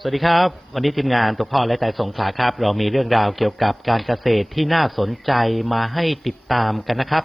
สวัสดีครับ วันนี้ทีมงานตัวพ่อและใจสงขลาครับ เรามีเรื่องราวเกี่ยวกับการเกษตรที่น่าสนใจมาให้ติดตามกันนะครับ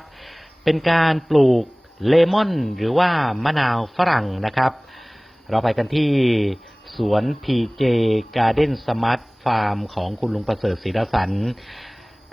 เป็นการปลูกเลมอน หรือว่ามะนาวฝรั่งนะครับ เราไปกันที่สวน PJ Garden Smart Farm ของคุณลุงประเสริฐศรีรสัน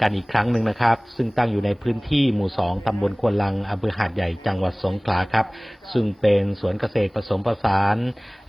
กันอีกครั้งหนึ่งนะครับ ซึ่งตั้งอยู่ในพื้นที่หมู่สองตำบลควนลังอำเภอหาดใหญ่จังหวัดสงขลาครับ ซึ่งเป็นสวนเกษตรผสมผสาน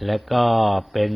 และก็เป็น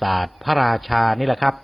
ศาสตร์พระราชานี่แหละครับ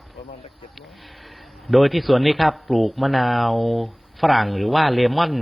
โดยที่สวนนี้ครับ ปลูกมะนาวฝรั่งหรือว่าเลมอน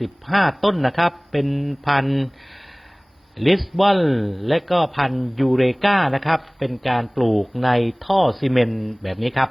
75 ต้นนะครับ เป็นพันธุ์ลิสบอนและก็พันยูเรกานะครับ เป็นการปลูกในท่อซีเมนต์แบบนี้ครับ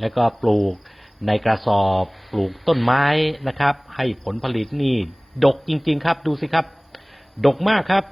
แล้วก็ปลูก ในกระสอบปลูกต้นไม้นะครับ ให้ผลผลิตนี่ ดกจริง ๆ ครับ ดูสิครับ ดกมากครับ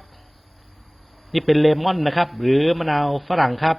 นี่เป็นเลมอนนะครับ หรือมะนาวฝรั่งครับ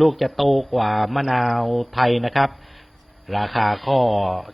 ลูกจะโตกว่ามะนาวไทยนะครับ ราคาก็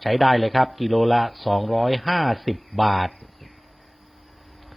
ใช้ได้เลยครับ กิโลละ 250 บาท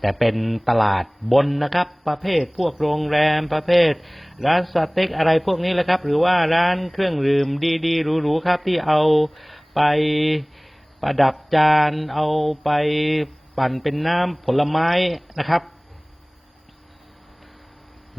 แต่เป็นตลาดบนนะครับ ประเภทพวกโรงแรมประเภท ร้านสเต็กอะไรพวกนี้แหละครับ หรือว่าร้านเครื่องดื่มดีๆหรูๆครับ ที่เอาไปประดับจานเอาไปปั่นเป็นน้ำผลไม้นะครับ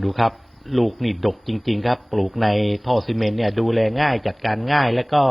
ดูครับ ลูกนี่ดกจริง ๆ ครับ ปลูกในท่อซีเมนต์เนี่ย ดูแลง่ายจัดการง่ายแล้วก็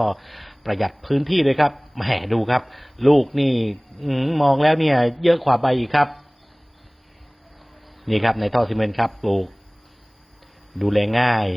ประหยัดพื้นที่เลยครับแหมดูครับ ลูกนี่มองแล้วเนี่ย เยอะกว่าใบอีกครับ นี่ครับ ในท่อซีเมนต์ครับปลูก ดูแลง่าย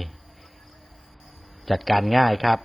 จัดการง่ายครับ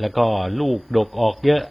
แล้วก็ลูกดกออกเยอะ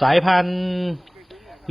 สายพันธุ์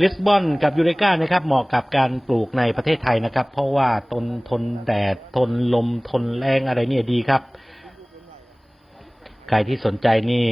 ลิสบอนกับยูเรกานะครับ เหมาะกับการปลูกในประเทศไทยนะครับ เพราะว่าทนทนแดดทนลมทนแรงอะไรเนี่ยดีครับ ใครที่สนใจนี่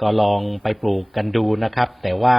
ก็ลองไปปลูกกันดูนะครับ แต่ว่า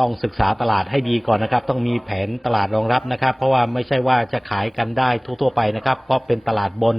ต้องศึกษาตลาดให้ดีก่อนนะครับ ต้องมีแผนตลาดรองรับนะครับ เพราะว่าไม่ใช่ว่าจะขายกันได้ทั่วๆไปนะครับ เพราะเป็นตลาดบน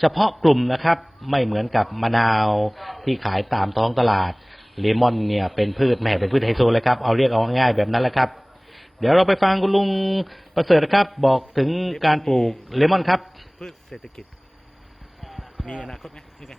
เฉพาะกลุ่มนะครับ ไม่เหมือนกับมะนาวที่ขายตามท้องตลาดเลมอนเนี่ยเป็นพืชแหม่เป็นพืชไฮโซเลยครับเอาเรียกเอาง่ายๆแบบนั้นแหละครับ เดี๋ยวเราไปฟังคุณลุงประเสริฐนะครับ บอกถึงการปลูกเลมอนครับ พืชเศรษฐกิจ มีอนาคตไหมนี่ไง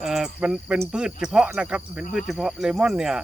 เอ่อเป็นเป็นพืชเฉพาะนะครับ เป็นพืชเฉพาะเลมอนเนี่ย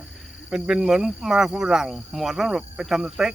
เป็นเป็นเหมือนมาฝรั่งเหมาะสำหรับไปทำสเต็ก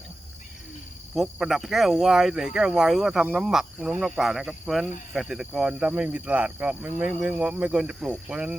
พวกประดับแก้วไวน์ใส่แก้วไวน์ว่าทำน้ำหมักน้ำน้ำปล่านะครับ เพราะฉะนั้นเกษตรกรถ้าไม่มีตลาดก็ไม่ไม่ไม่ไม่ไม่ควรจะปลูกเพราะฉะนั้น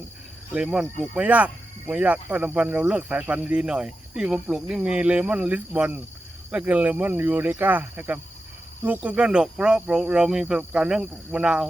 เลมอนปลูกไม่ยากปลูกไม่ยากก็ทำพันเราเลือกสายพันธุ์ดีหน่อย ที่ผมปลูกนี่มีเลมอนลิสบอนและก็เลมอนยูเรกานะครับลูกก็กระดกเพราะเราเรามีประสบการณ์เรื่องปลูกมะนาว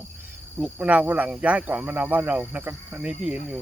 ปลูกมะนาวฝรั่งย้ายก่อนมะนาวบ้านเรานะครับ อันนี้ที่เห็นอยู่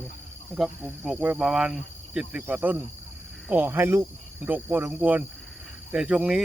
นะครับผมปลูกไว้ประมาณเจ็ดสิบกว่าต้น ก็ให้ลูกดกพอสมควร แต่ช่วงนี้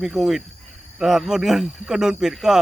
มีโควิดตลาดหมดเงินก็โดนปิดก็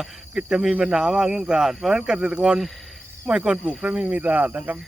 จะมีปัญหามากเรื่องตลาดเพราะฉะนั้นเกษตรกรไม่ควรปลูกถ้าไม่มีตลาดนะครับ